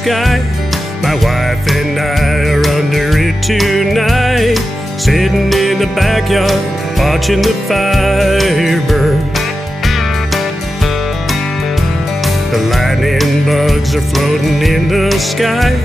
sky. My wife and I are under it tonight, sitting in the backyard watching the fire burn. The lightning bugs are floating in the sky.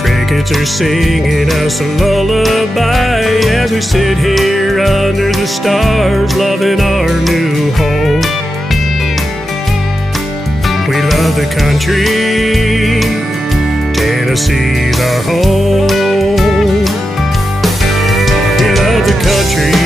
Crickets are singing us a lullaby as we sit here under the stars, loving our new home. We love the country, Tennessee's our home. We love the country,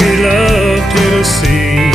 we love Tennessee.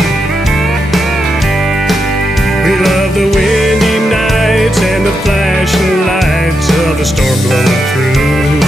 We love the windy nights and the flashing lights of the storm blowing through.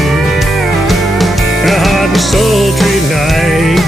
The hot and sultry nights,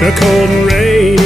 the cold and rainy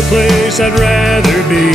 no place I'd rather be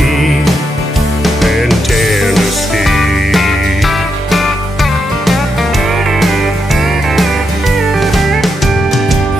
than Tennessee.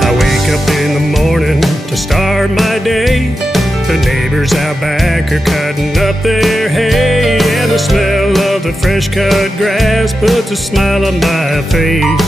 I wake up in the morning to start my day. The neighbors out back are cutting up their hay, and the smell of the fresh cut grass puts a smile on my face.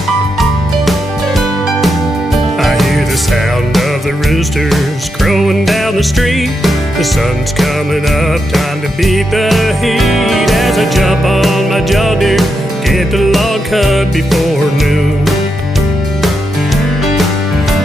I hear the sound of the roosters the street. The sun's coming up, time to beat the heat. As I jump on my John Deere, get the log cut before noon.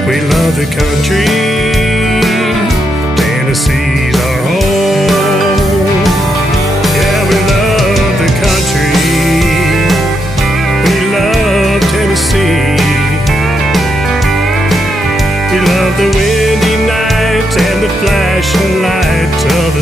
We love the country,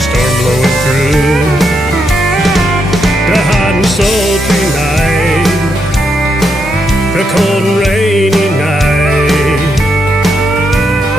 storm through. The hot and sultry night, the cold and rainy night.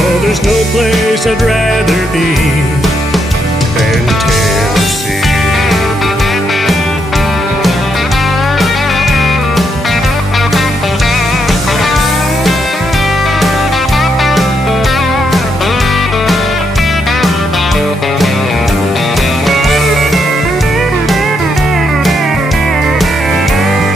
Oh, there's no place I'd rather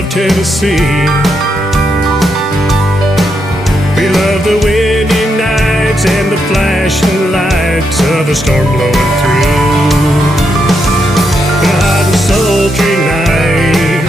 of Tennessee. We love the windy nights and the flashing lights of a storm blowing through. The hot and sultry night,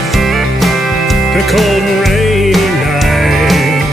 the cold and rainy night.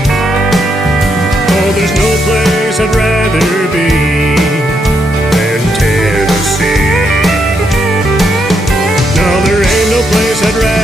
Oh, there's no place I'd rather be. place I'd rather